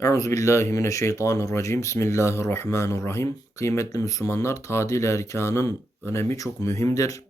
Euzubillahimineşşeytanirracim. Bismillahirrahmanirrahim. Kıymetli Müslümanlar, tadil erkanın önemi çok mühimdir.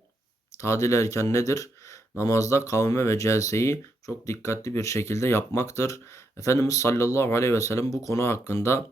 Tadil erkan nedir? Namazda kavme ve celseyi çok dikkatli bir şekilde yapmaktır. Efendimiz sallallahu aleyhi ve sellem bu konu hakkında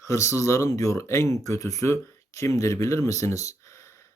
hırsızların diyor en kötüsü kimdir bilir misiniz?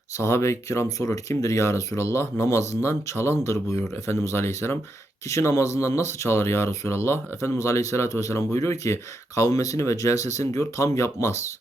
Sahabe-i kiram sorur kimdir ya Resulallah? Namazından çalandır buyurur Efendimiz Aleyhisselam. Kişi namazından nasıl çalar ya Resulallah? Efendimiz Aleyhisselatü Vesselam buyuruyor ki kavmesini ve celsesini diyor tam yapmaz.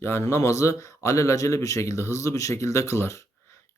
Yani namazı alelacele bir şekilde hızlı bir şekilde kılar.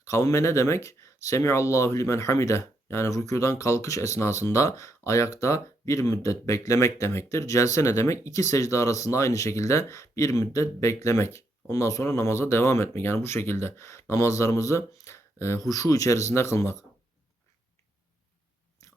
Kavme ne demek? Semiallahu limen hamide. Yani rükudan kalkış esnasında ayakta bir müddet beklemek demektir. Celse ne demek? İki secde arasında aynı şekilde bir müddet beklemek. Ondan sonra namaza devam etmek. Yani bu şekilde namazlarımızı e, huşu içerisinde kılmak.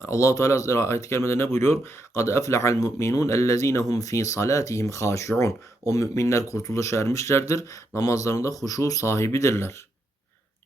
Allahu Teala ayet-i kerimede ne buyuruyor? "Kad eflehal mu'minun ellezine hum fi salatihim haşiun." O müminler kurtuluşa ermişlerdir. Namazlarında huşu sahibidirler.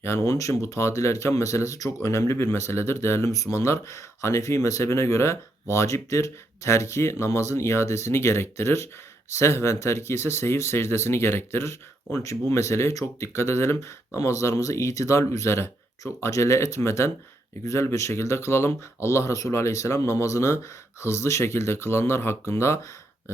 Yani onun için bu tadil erken meselesi çok önemli bir meseledir değerli Müslümanlar. Hanefi mezhebine göre vaciptir. Terki namazın iadesini gerektirir. Sehven terki ise sehiv secdesini gerektirir. Onun için bu meseleye çok dikkat edelim. Namazlarımızı itidal üzere çok acele etmeden e, güzel bir şekilde kılalım. Allah Resulü Aleyhisselam namazını hızlı şekilde kılanlar hakkında e,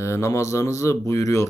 namazlarınızı buyuruyor.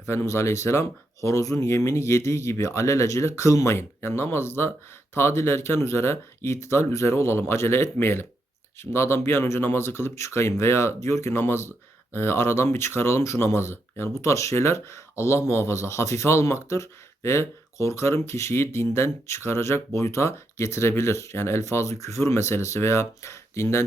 Efendimiz Aleyhisselam horozun yemini yediği gibi alelacele kılmayın. Yani namazda tadil erken üzere, itidal üzere olalım. Acele etmeyelim. Şimdi adam bir an önce namazı kılıp çıkayım veya diyor ki namaz e, aradan bir çıkaralım şu namazı. Yani bu tarz şeyler Allah muhafaza hafife almaktır ve korkarım kişiyi dinden çıkaracak boyuta getirebilir. Yani elfazı küfür meselesi veya dinden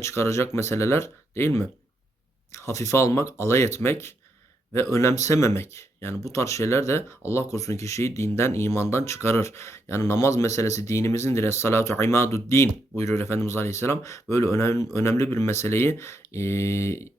çıkaracak meseleler değil mi? Hafife almak, alay etmek ve önemsememek. Yani bu tarz şeyler de Allah korusun kişiyi dinden, imandan çıkarır. Yani namaz meselesi dinimizindir. Es-salatu imadud din buyuruyor Efendimiz Aleyhisselam. Böyle önemli, önemli bir meseleyi e,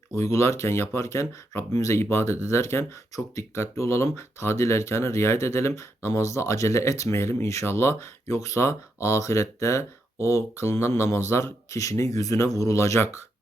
uygularken, yaparken, Rabbimize ibadet ederken çok dikkatli olalım. Tadil erkana riayet edelim. Namazda acele etmeyelim inşallah. Yoksa ahirette o kılınan namazlar kişinin yüzüne vurulacak.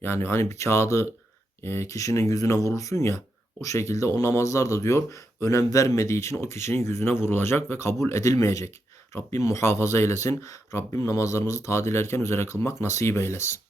Yani hani bir kağıdı e, kişinin yüzüne vurursun ya o şekilde o namazlar da diyor önem vermediği için o kişinin yüzüne vurulacak ve kabul edilmeyecek. Rabbim muhafaza eylesin. Rabbim namazlarımızı tadil erken üzere kılmak nasip eylesin.